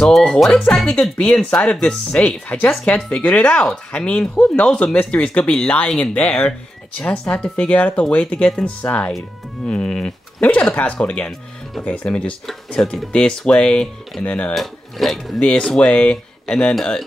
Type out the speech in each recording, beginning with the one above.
So, what exactly could be inside of this safe? I just can't figure it out. I mean, who knows what mysteries could be lying in there? I just have to figure out the way to get inside. Hmm. Let me try the passcode again. Okay, so let me just tilt it this way, and then, uh, like this way, and then, uh,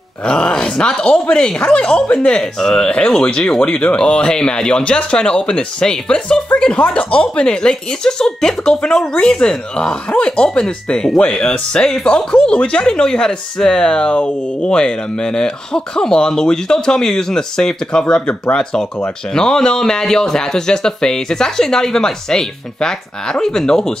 uh, it's not opening! How do I open this? Uh, hey Luigi, what are you doing? Oh, hey, Mario, I'm just trying to open this safe, but it's so freaking hard to open it. Like, it's just so difficult for no reason. Ugh, how do I open this thing? Wait, a safe? Oh, cool, Luigi. I didn't know you had a cell. Wait a minute. Oh, come on, Luigi. Don't tell me you're using the safe to cover up your Bratz doll collection. No, no, Mario. That was just a phase. It's actually not even my safe. In fact, I don't even know whose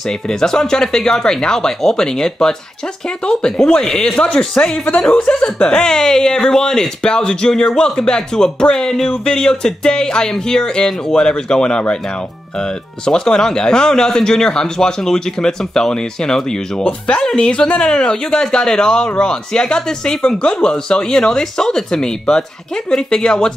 safe it is. That's what I'm trying to figure out right now by opening it, but I just can't open it. Wait, it's not your safe, and then whose is it then? Hey, everyone. It's Bowser Jr. Welcome back to a brand new video. Today, I am here in whatever's going on right now. Uh, so what's going on, guys? Oh, nothing, Junior. I'm just watching Luigi commit some felonies. You know, the usual. Well, felonies? Well, no, no, no, no. You guys got it all wrong. See, I got this safe from Goodwill, so, you know, they sold it to me, but I can't really figure out what's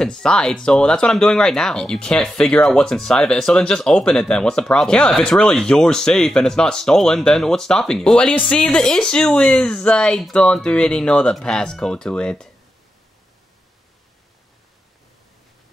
inside, so that's what I'm doing right now. You can't figure out what's inside of it, so then just open it then. What's the problem? Yeah, if it's really your safe and it's not stolen, then what's stopping you? Well, you see, the issue is I don't really know the passcode to it.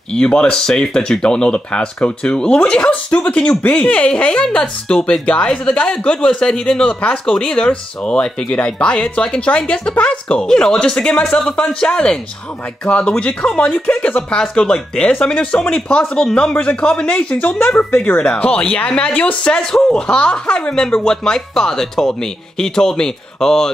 You bought a safe that you don't know the passcode to? Luigi, how stupid can you be? Hey, hey, I'm not stupid, guys. The guy at Goodwill said he didn't know the passcode either, so I figured I'd buy it so I can try and guess the passcode. You know, just to give myself a fun challenge. Oh my god, Luigi, come on, you can't guess a passcode like this. I mean, there's so many possible numbers and combinations, you'll never figure it out. Oh yeah, Mario says who, huh? I remember what my father told me. He told me, oh,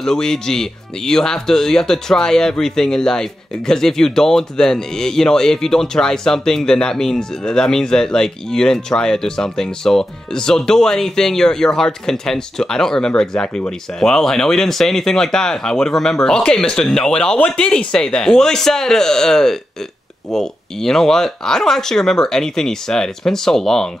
Luigi, you have to, you have to try everything in life. Because if you don't, then, you know, if you don't try something, then that means that means that like you didn't try it or something. So so do anything your your heart contents to. I don't remember exactly what he said. Well, I know he didn't say anything like that. I would have remembered. Okay, Mr. Know-It-All, what did he say then? Well, he said, uh, uh, well, you know what? I don't actually remember anything he said. It's been so long.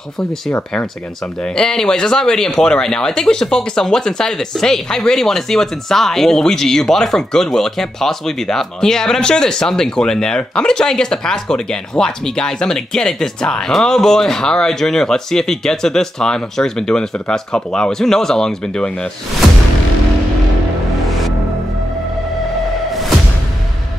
Hopefully we see our parents again someday. Anyways, it's not really important right now. I think we should focus on what's inside of the safe. I really want to see what's inside. Well, Luigi, you bought it from Goodwill. It can't possibly be that much. Yeah, but I'm sure there's something cool in there. I'm gonna try and guess the passcode again. Watch me, guys. I'm gonna get it this time. Oh boy. All right, Junior. Let's see if he gets it this time. I'm sure he's been doing this for the past couple hours. Who knows how long he's been doing this?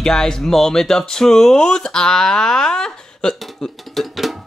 Guys. Moment of truth. Ah. Uh, uh, uh.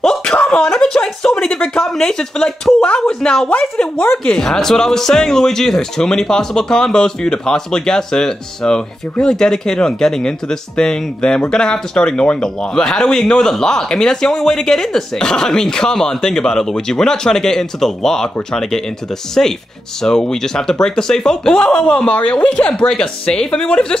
Oh, come on! I've been trying so many different combinations for like two hours now. Why isn't it working? That's what I was saying, Luigi. There's too many possible combos for you to possibly guess it. So if you're really dedicated on getting into this thing, then we're gonna have to start ignoring the lock. But how do we ignore the lock? I mean, that's the only way to get in the safe. I mean, come on, think about it, Luigi. We're not trying to get into the lock, we're trying to get into the safe. So we just have to break the safe open. Whoa, whoa, whoa, Mario. We can't break a safe. I mean, what if there's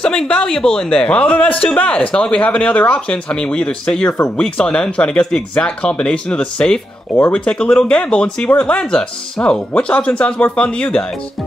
something valuable in there? Well, then that's too bad. It's not like we have any other options. I mean, we either sit here for weeks on end trying to guess the exact combination of the safe, or we take a little gamble and see where it lands us. So, which option sounds more fun to you guys?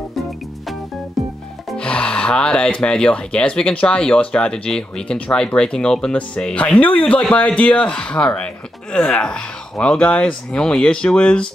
Alright, Mario, I guess we can try your strategy. We can try breaking open the safe. I knew you'd like my idea! Alright. Well, guys, the only issue is...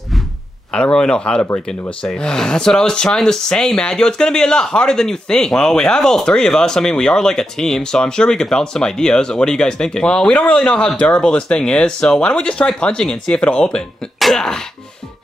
I don't really know how to break into a safe. That's what I was trying to say, Mario. It's gonna be a lot harder than you think. Well, we have all three of us. I mean, we are like a team, so I'm sure we could bounce some ideas. What are you guys thinking? Well, we don't really know how durable this thing is, so why don't we just try punching it and see if it'll open?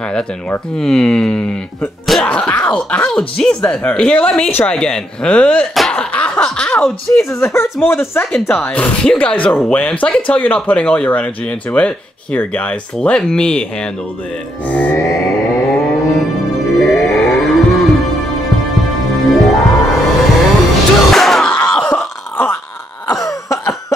Alright, that didn't work. Hmm. ow, ow, jeez, that hurt. Here, let me try again. Uh, ow, ow, Jesus, it hurts more the second time. you guys are wimps. I can tell you're not putting all your energy into it. Here, guys, let me handle this.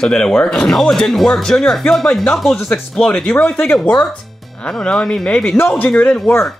So did it work? No, it didn't work, Junior. I feel like my knuckles just exploded. Do you really think it worked? I don't know, I mean, maybe. No, Junior, it didn't work.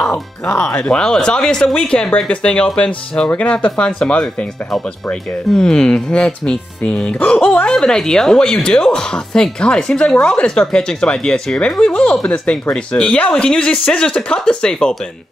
Oh, God. Well, it's obvious that we can't break this thing open, so we're gonna have to find some other things to help us break it. Hmm, let me think. Oh, I have an idea. Well, what, you do? Oh, thank God. It seems like we're all gonna start pitching some ideas here. Maybe we will open this thing pretty soon. Yeah, we can use these scissors to cut the safe open.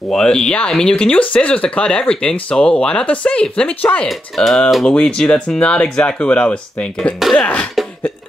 What? Yeah, I mean, you can use scissors to cut everything, so why not the safe? Let me try it. Uh, Luigi, that's not exactly what I was thinking. Ugh.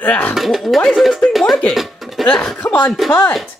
Ugh. W- Why isn't this thing working? Ugh, Come on, cut.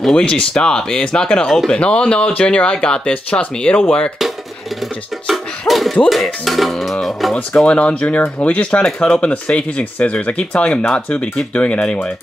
Luigi, stop. It's not gonna open. No, no, Junior, I got this. Trust me, it'll work. I Just, how do I do this? Uh, what's going on, Junior? Luigi's trying to cut open the safe using scissors. I keep telling him not to, but he keeps doing it anyway.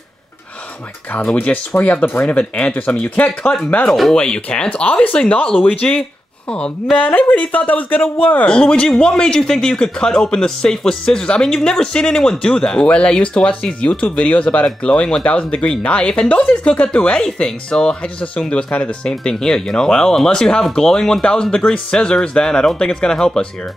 Oh my god, Luigi, I swear you have the brain of an ant or something. You can't cut metal! Oh, wait, you can't? Obviously not, Luigi. Oh man, I really thought that was gonna work. Luigi, what made you think that you could cut open the safe with scissors? I mean, you've never seen anyone do that. Well, I used to watch these YouTube videos about a glowing 1000 degree knife, and those things could cut through anything, so I just assumed it was kind of the same thing here, you know? Well, unless you have glowing 1000 degree scissors, then I don't think it's gonna help us here.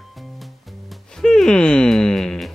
hmm.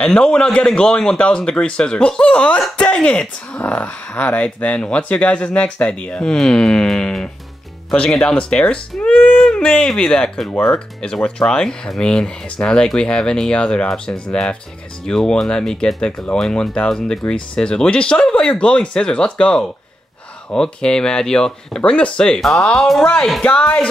And no, we're not getting glowing 1000 degree scissors. Oh, dang it! Alright then, what's your guys' next idea? Hmm. Pushing it down the stairs? Eh, maybe that could work. Is it worth trying? I mean, it's not like we have any other options left, because you won't let me get the glowing 1000 degree scissors. Luigi, shut up about your glowing scissors. Let's go. Okay, Mario. And bring the safe. Alright, guys,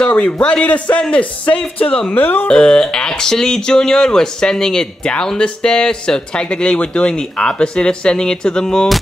are we ready to send this safe to the moon? Uh, actually, Junior, we're sending it down the stairs, so technically we're doing the opposite of sending it to the moon.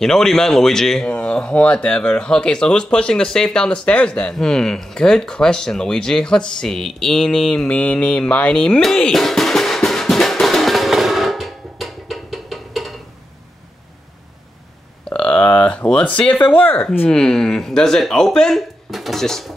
You know what he meant, Luigi. Uh, whatever. Okay, so who's pushing the safe down the stairs then? Hmm, good question, Luigi. Let's see. Eeny, meeny, miny, me! Uh, let's see if it worked. Hmm, does it open? Let's just...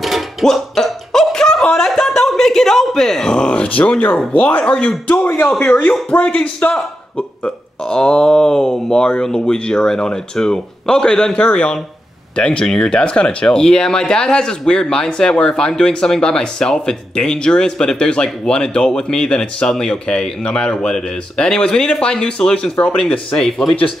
What? Uh, oh, come on! I thought that would make it open! Uh, Junior, what are you doing out here? Are you breaking stuff? Uh, oh, Mario and Luigi are in on it too. Okay, then carry on. Dang, Junior, your dad's kind of chill. Yeah, my dad has this weird mindset where if I'm doing something by myself, it's dangerous, but if there's like one adult with me, then it's suddenly okay, no matter what it is. Anyways, we need to find new solutions for opening this safe. Let me just...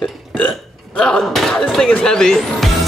Oh, God, this thing is heavy.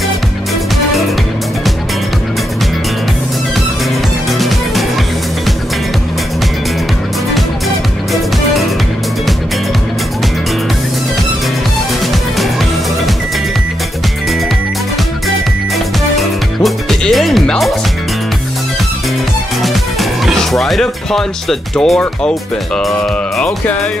Try to punch the door open. Uh, okay.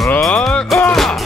Uh, ah!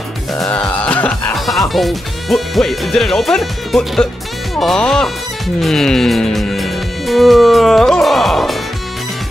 Ow. Wh- Wait, did it open? What? Uh, ah. Hmm... Uh, ah.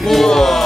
Whoa.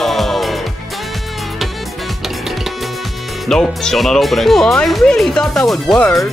Nope, still not opening. Oh, I really thought that would work.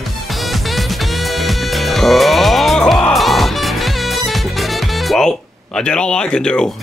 Ah! Well, I did all I can do.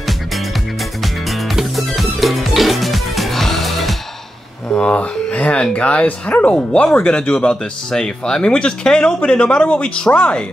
Oh man, guys, I don't know what we're gonna do about this safe. I mean, we just can't open it no matter what we try.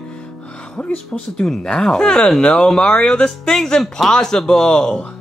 What are we supposed to do now? I don't know, Mario. This thing's impossible.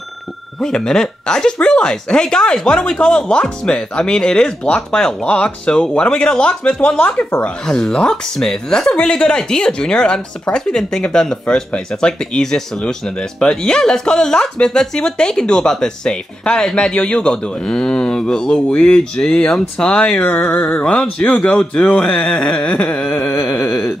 Wait a minute. I just realized. Hey guys, why don't we call it locksmith? I mean, it is blocked by a lock, so why don't we get a locksmith to unlock it for us? A locksmith? That's a really good idea, Junior. I'm surprised we didn't think of that in the first place. That's like the easiest solution to this. But yeah, let's call it locksmith. Let's see what they can do about this safe. Alright, Mario, you go do it. Mm, but Luigi, I'm tired. Why don't you go do it?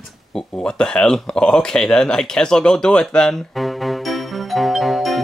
What the hell? Okay then, I guess I'll go do it then.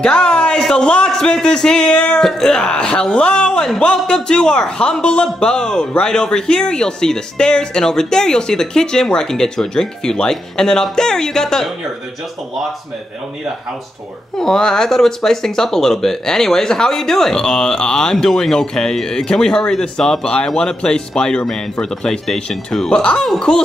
Guys, the locksmith is here! Ugh, hello and welcome to our humble abode. Right over here, you'll see the stairs, and over there, you'll see the kitchen where I can get you a drink if you'd like. And then up there, you got the. Junior, they're just a locksmith. They don't need a house tour. Oh, I thought it would spice things up a little bit. Anyways, how are you doing? Uh, I'm doing okay. Can we hurry this up? I want to play Spider-Man for the PlayStation 2. Well, oh, cool,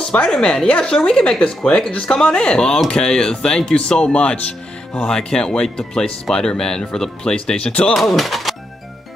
Spider-Man. Yeah, sure, we can make this quick. Just come on in. Okay, thank you so much. Oh, I can't wait to play Spider-Man for the PlayStation 2. Oh,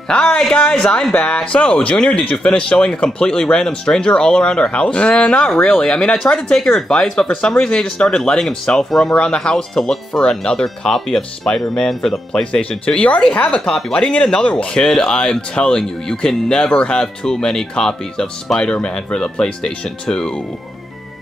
Alright, guys, I'm back. So, Junior, did you finish showing a completely random stranger all around our house? Eh, not really. I mean, I tried to take your advice, but for some reason he just started letting himself roam around the house to look for another copy of Spider-Man for the PlayStation 2. You already have a copy. Why do you need another one? Kid, I'm telling you, you can never have too many copies of Spider-Man for the PlayStation 2.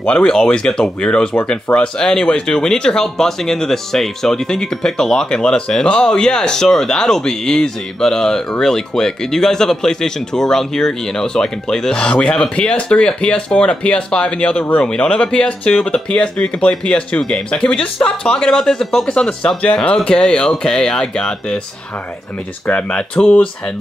Why do we always get the weirdos working for us? Anyways, dude, we need your help busting into the safe, so do you think you could pick the lock and let us in? Oh, yeah, sure, that'll be easy, but, uh, really quick. Do you guys have a PlayStation 2 around here, you know, so I can play this? we have a PS3, a PS4, and a PS5 in the other room. We don't have a PS2, but the PS3 can play PS2 games. Now, can we just stop talking about this and focus on the subject? Okay, okay, I got this. Alright, let me just grab my tools, and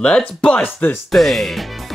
let's bust this thing!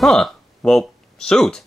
Huh. Well, shoot.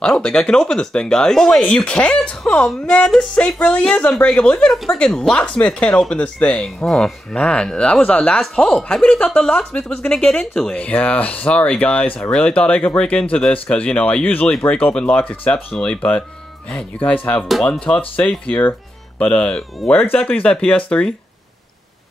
I don't think I can open this thing, guys. Oh wait, you can't? Oh man, this safe really is unbreakable. Even a freaking locksmith can't open this thing. Oh man, that was our last hope. I really thought the locksmith was gonna get into it. Yeah, sorry guys. I really thought I could break into this because, you know, I usually break open locks exceptionally, but man, you guys have one tough safe here. But, uh, where exactly is that PS3?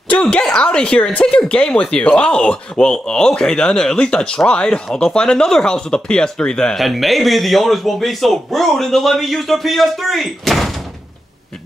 Dude, get out of here and take your game with you. Oh, well, okay then. At least I tried. I'll go find another house with a PS3 then. And maybe the owners won't be so rude and they'll let me use their PS3.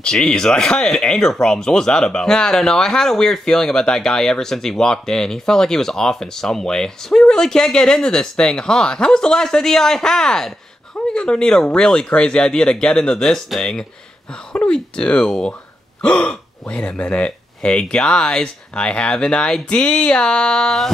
Jeez, that guy had anger problems. What was that about? I don't know. I had a weird feeling about that guy ever since he walked in. He felt like he was off in some way. So we really can't get into this thing, huh? That was the last idea I had. We're gonna need a really crazy idea to get into this thing. What do we do? Wait a minute. Hey guys, I have an idea! Ah!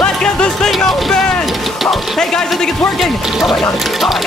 Let's get this thing open! Oh, hey guys, I think it's working! Oh my god! Oh my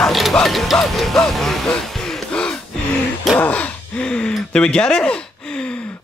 god! Did we get it?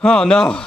Oh no.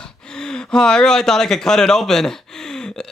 Oh, I really thought I could cut it open.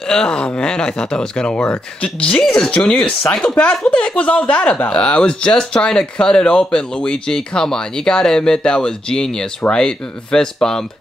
Oh man, I thought that was gonna work. J Jesus, Junior, you psychopath? What the heck was all that about? I was just trying to cut it open, Luigi. Come on, you gotta admit that was genius, right? Fist bump.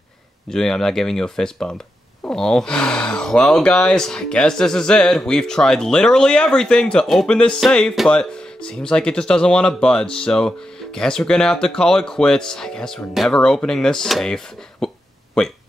Junior, I'm not giving you a fist bump. Oh. well, guys, I guess this is it. We've tried literally everything to open this safe, but seems like it just doesn't want to budge, so guess we're gonna have to call it quits. I guess we're never opening this safe.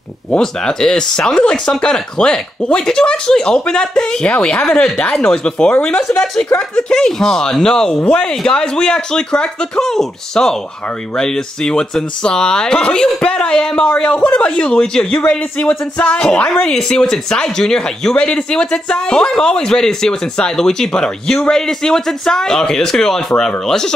What was that? It sounded like some kind of click. Wait, did you actually open that thing? Yeah, we haven't heard that noise before. We must have actually cracked the case. Huh, no way, guys. We actually cracked the code. So, are we ready to see what's inside? Oh, you bet I am, Mario. What about you, Luigi? Are you ready to see what's inside? Oh, I'm ready to see what's inside, Junior. Are you ready to see what's inside? Oh, I'm always ready to see what's inside, Luigi, but are you ready to see what's inside? Okay, this could go on forever. Let's just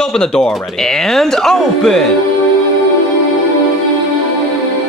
open the door already. And open!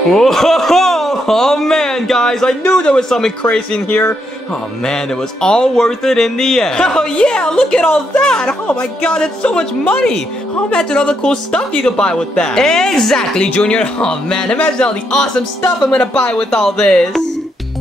Whoa! Oh man, guys, I knew there was something crazy in here. Oh man, it was all worth it in the end. Oh yeah, look at all that. Oh my god, it's so much money. Oh, imagine all the cool stuff you could buy with that. Exactly, Junior. Oh man, imagine all the awesome stuff I'm gonna buy with all this.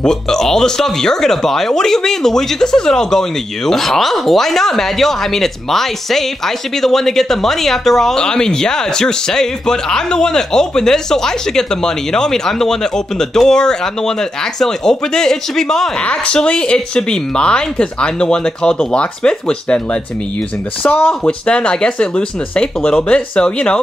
What, all the stuff you're gonna buy? What do you mean, Luigi? This isn't all going to you. Huh? Why not, Mario? I mean, it's my safe. I should be the one to get the money after all. I mean, yeah, it's your safe, but I'm the one that opened it, so I should get the money, you know? I mean, I'm the one that opened the door, and I'm the one that accidentally opened it. It should be mine. Actually, it should be mine, because I'm the one that called the locksmith, which then led to me using the saw, which then, I guess it loosened the safe a little bit, so, you know,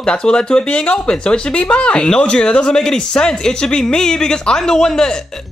that's what led to it being open, so it should be mine. No, Junior, that doesn't make any sense. It should be me, because I'm the one that...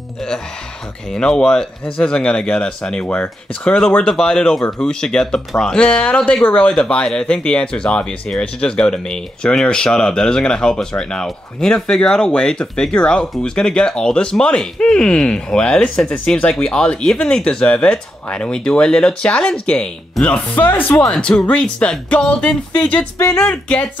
Ugh okay, you know what? This isn't gonna get us anywhere. It's clear that we're divided over who should get the prize. Nah, I don't think we're really divided. I think the answer's obvious here. It should just go to me. Junior, shut up. That isn't gonna help us right now. We need to figure out a way to figure out who's gonna get all this money. Hmm, well, since it seems like we all evenly deserve it, why don't we do a little challenge game? The first one to reach the golden fidget spinner gets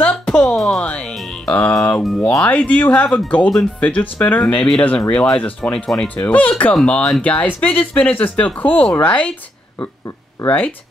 a point. Uh, why do you have a golden fidget spinner? Maybe he doesn't realize it's 2022. Oh, come on, guys. Fidget spinners are still cool, right? R right?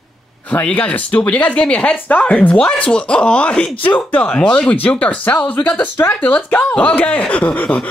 You guys are stupid. You guys gave me a head start. What? Oh, he juked us. More like we juked ourselves. We got distracted. Let's go. Okay.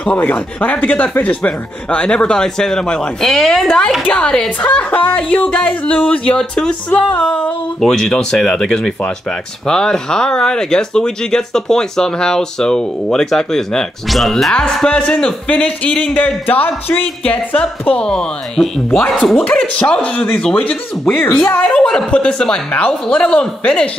Oh my god. I have to get that fidget spinner. I never thought I'd say that in my life. And I got it. Haha, you guys lose. You're too slow. Luigi, don't say that. That gives me flashbacks. But alright, I guess Luigi gets the point somehow. So what exactly is next? The last person to finish eating their dog treat gets a point. What? What kind of challenges are these, Luigi? This is weird. Yeah, I don't want to put this in my mouth, let alone finish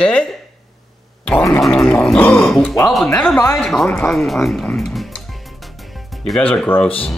it. well, never mind. You guys are gross.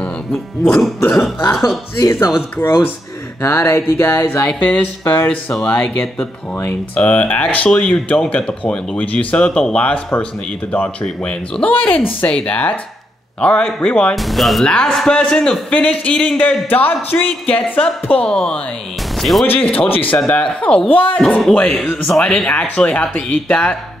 oh, jeez, that was gross. Alright, you guys, I finished first, so I get the point. Uh, actually, you don't get the point, Luigi. You said that the last person to eat the dog treat wins. no, I didn't say that. All right, rewind. The last person to finish eating their dog treat gets a point. See, Luigi? Told you said that. Oh, what? Oh, wait, so I didn't actually have to eat that?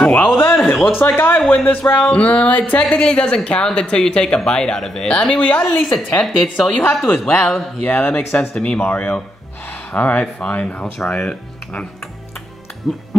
Well then, it looks like I win this round. Mm, no, it technically doesn't count until you take a bite out of it. I mean, we ought to at least attempt it, so you have to as well. Yeah, that makes sense to me, Mario. All right, fine, I'll try it.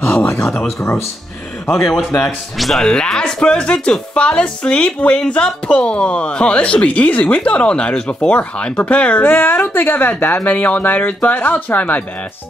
oh my god, that was gross. Okay, what's next? The last person to fall asleep wins a point. Oh, this should be easy. We've done all-nighters before. I'm prepared. Yeah, I don't think I've had that many all-nighters, but I'll try my best.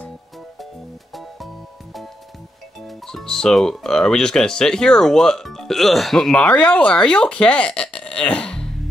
So, so, are we just gonna sit here or what? Ugh. Mario, are you okay?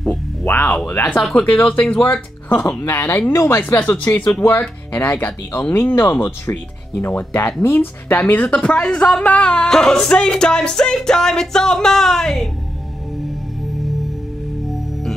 Wow, that's how quickly those things worked? Oh man, I knew my special treats would work, and I got the only normal treat. You know what that means? That means that the prize is all mine! Oh, save time, save time, it's all mine!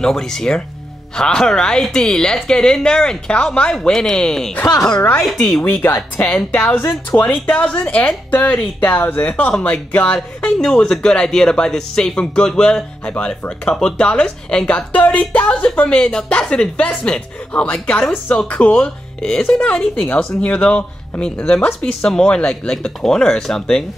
Nobody's here? Alrighty, let's get in there and count my winnings. Alrighty, we got 10,000, 20,000, and 30,000. Oh my god, I knew it was a good idea to buy this safe from Goodwill. I bought it for a couple dollars and got 30,000 from it. Now that's an investment. Oh my god, it was so cool. Is there not anything else in here though? I mean, there must be some more in like like the corner or something.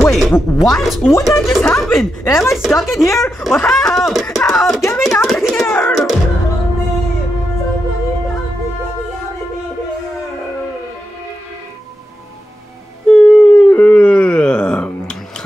Wait, what? What did just happen? Am I stuck in here? Help! Help! Get me out of here!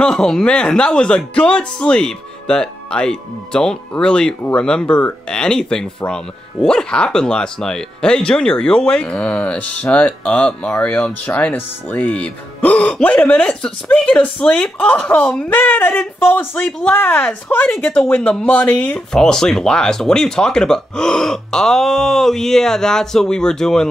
Oh man, that was a good sleep that I don't really remember anything from. What happened last night? Hey, Junior, you awake? Uh, shut up, Mario. I'm trying to sleep. Wait a minute! S speaking of sleep, oh man, I didn't fall asleep last! I didn't get to win the money! Fall asleep last? What are you talking about? oh, yeah, that's what we were doing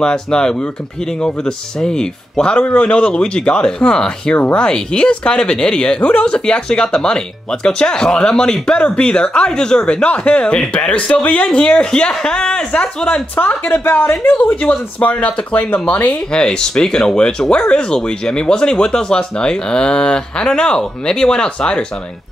last night. We were competing over the safe. Well, how do we really know that Luigi got it? Huh, you're right. He is kind of an idiot. Who knows if he actually got the money? Let's go check. Oh, that money better be there. I deserve it, not him. It better still be in here. Yes, that's what I'm talking about. I knew Luigi wasn't smart enough to claim the money. Hey, speaking of which, where is Luigi? I mean, wasn't he with us last night? Uh, I don't know. Maybe he went outside or something.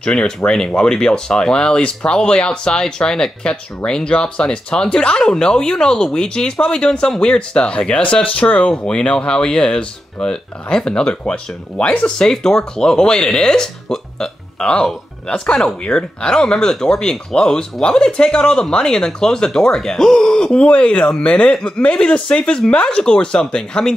Junior, it's raining. Why would he be outside? Well, he's probably outside trying to catch raindrops on his tongue. Dude, I don't know. You know Luigi. He's probably doing some weird stuff. I guess that's true. We know how he is. But I have another question. Why is the safe door closed? Oh, wait, it is? Uh, oh. That's kind of weird. I don't remember the door being closed. Why would they take out all the money and then close the door again? Wait a minute. Maybe the safe is magical or something. I mean,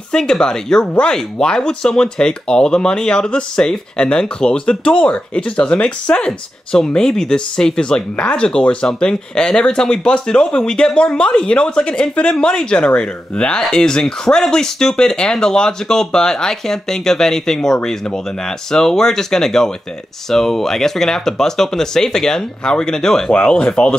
think about it. You're right. Why would someone take all the money out of the safe and then close the door? It just doesn't make sense. So maybe this safe is like magical or something, and every time we bust it open, we get more money. You know, it's like an infinite money generator. That is incredibly stupid and illogical, but I can't think of anything more reasonable than that. So we're just gonna go with it. So I guess we're gonna have to bust open the safe again. How are we gonna do it? Well, if all the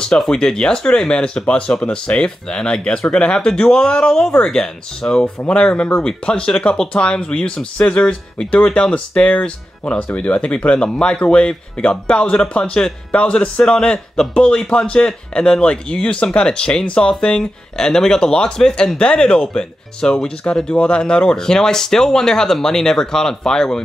stuff we did yesterday managed to bust open the safe, then I guess we're gonna have to do all that all over again. So, from what I remember, we punched it a couple times, we used some scissors, we threw it down the stairs, what else do we do? I think we put it in the microwave. We got Bowser to punch it, Bowser to sit on it, the bully punch it, and then like you use some kind of chainsaw thing, and then we got the locksmith, and then it opened. So we just got to do all that in that order. You know, I still wonder how the money never caught on fire when we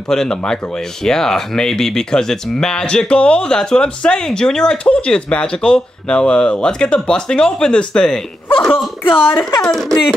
put it in the microwave. Yeah, maybe because it's magical. That's what I'm saying, Junior. I told you it's magical. Now, uh, let's get the busting open this thing. Oh God, help me!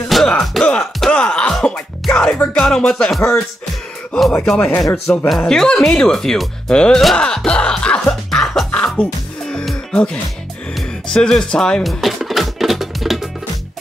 Uh, uh, uh. Oh my God, I forgot how much that hurts. Oh my god, my hand hurts so bad. You let me do a few. okay, scissors time.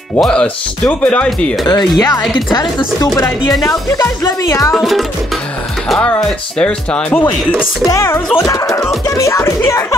What a stupid idea. Uh, yeah, I can tell it's a stupid idea now. You guys let me out. All right, stairs time. Oh, wait, stairs? Oh, no, no, no, get me out of here.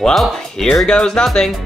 well, here goes nothing.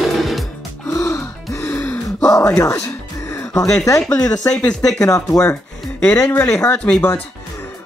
Oh my gosh. Okay, thankfully the safe is thick enough to where it didn't really hurt me, but...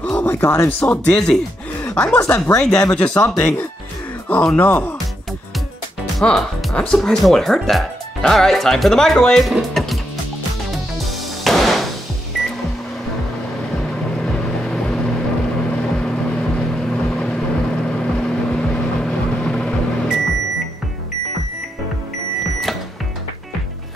Oh my god, I'm so dizzy. I must have brain damage or something. Oh no. Huh, I'm surprised no one heard that. Alright, time for the microwave.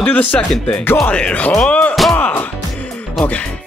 Now do the second thing. Got it. Huh? Ah! Okay.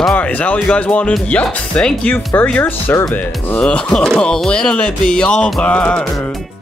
Alright, is that all you guys wanted? Yep, thank you for your service. Oh, will it be over?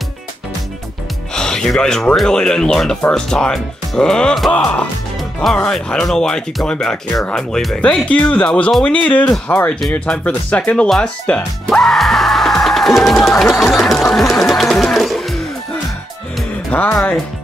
You guys really didn't learn the first time. Uh, ah! Alright, I don't know why I keep coming back here. I'm leaving. Thank you, that was all we needed. Alright, Junior, time for the second to last step. Alright,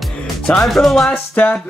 time for the last step.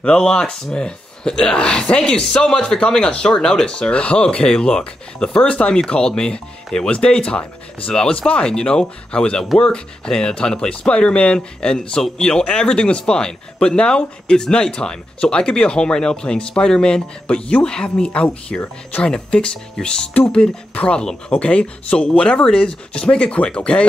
The locksmith. Thank you so much for coming on short notice, sir. Okay, look. The first time you called me, it was daytime. So that was fine, you know? I was at work, I didn't have time to play Spider-Man, and so, you know, everything was fine. But now, it's nighttime, so I could be at home right now playing Spider-Man, but you have me out here trying to fix your stupid problem, okay? So whatever it is, just make it quick, okay?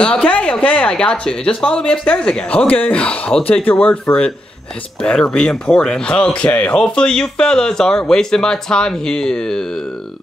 Okay, okay, I got you. Just follow me upstairs again. Okay, I'll take your word for it. This better be important. Okay, hopefully you fellas aren't wasting my time here.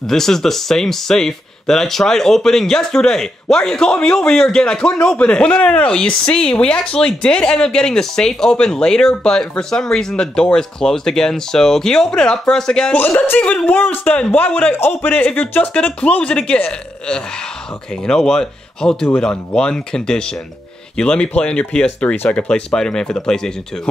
This is the same safe that I tried opening yesterday. Why are you calling me over here again? I couldn't open it. Well, no, no, no, no. You see, we actually did end up getting the safe open later, but for some reason the door is closed again. So can you open it up for us again? Well, that's even worse then. Why would I open it if you're just gonna close it again? okay, you know what? I'll do it on one condition. You let me play on your PS3 so I could play Spider-Man for the PlayStation 2.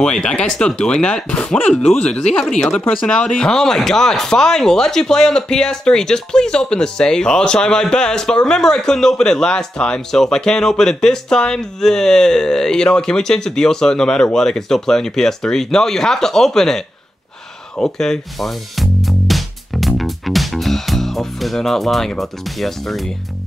Wait, that guy's still doing that? What a loser. Does he have any other personality? Oh my god, fine, we'll let you play on the PS3. Just please open the safe. I'll try my best, but remember I couldn't open it last time, so if I can't open it this time, the you know what, can we change the deal so that no matter what I can still play on your PS3? No, you have to open it. Okay, fine. Hopefully they're not lying about this PS3.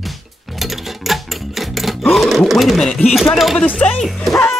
Wait a minute. He's trying to open the safe.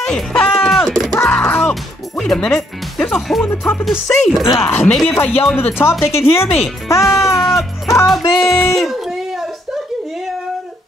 Hey, help, help. Wait a minute. There's a hole in the top of the safe. Ah, maybe if I yell into the top, they can hear me. Help, help me.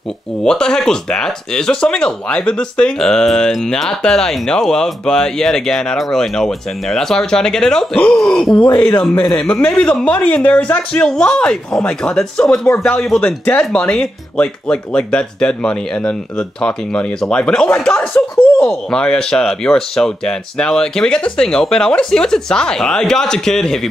What the heck was that? Is there something alive in this thing? Uh, not that I know of, but yet again, I don't really know what's in there. That's why we're trying to get it open. Wait a minute, maybe the money in there is actually alive. Oh my god, that's so much more valuable than dead money. Like, like, like that's dead money, and then the talking money is alive money. Oh my god, it's so cool. Mario, shut up. You are so dense. Now, uh, can we get this thing open? I want to see what's inside. I got you, kid. If you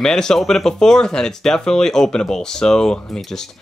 managed to open it before, then it's definitely openable. So let me just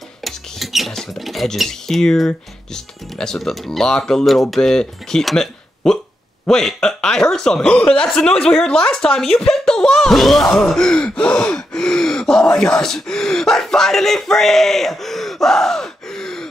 just keep messing with the edges here. Just mess with the lock a little bit. Keep me. What? Wait, uh, I heard something. That's the noise we heard last time. You picked the lock. oh my gosh! I'm finally free.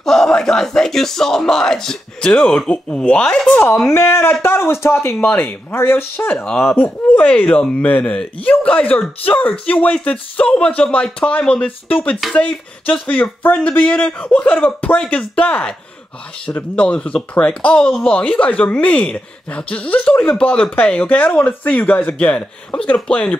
Oh my god! Thank you so much, dude. What? Oh man, I thought it was talking money. Mario, shut up. wait a minute. You guys are jerks. You wasted so much of my time on this stupid safe just for your friend to be in it. What kind of a prank is that? Oh, I should have known this was a prank all along. You guys are mean. Now, just, just don't even bother paying, okay? I don't want to see you guys again. I'm just gonna play on your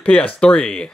PS3.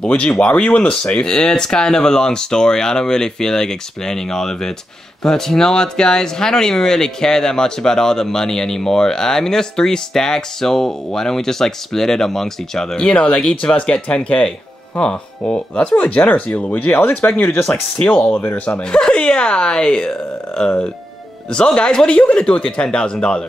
Luigi, why were you in the safe? It's kind of a long story. I don't really feel like explaining all of it. But you know what, guys? I don't even really care that much about all the money anymore. I mean, there's three stacks, so why don't we just like split it amongst each other? You know, like each of us get 10k. Huh, well, that's really generous of you, Luigi. I was expecting you to just like steal all of it or something. yeah, I. Uh, uh. So, guys, what are you gonna do with your $10,000?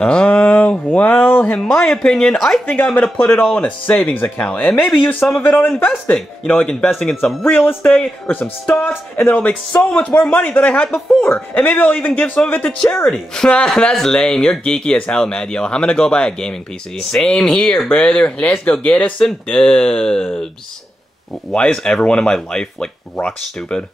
Uh, well, in my opinion, I think I'm gonna put it all in a savings account and maybe use some of it on investing. You know, like investing in some real estate or some stocks, and then I'll make so much more money than I had before. And maybe I'll even give some of it to charity. That's lame. You're geeky as hell, Mario. I'm gonna go buy a gaming PC. Same here, brother. Let's go get us some dubs. Why is everyone in my life like rock stupid?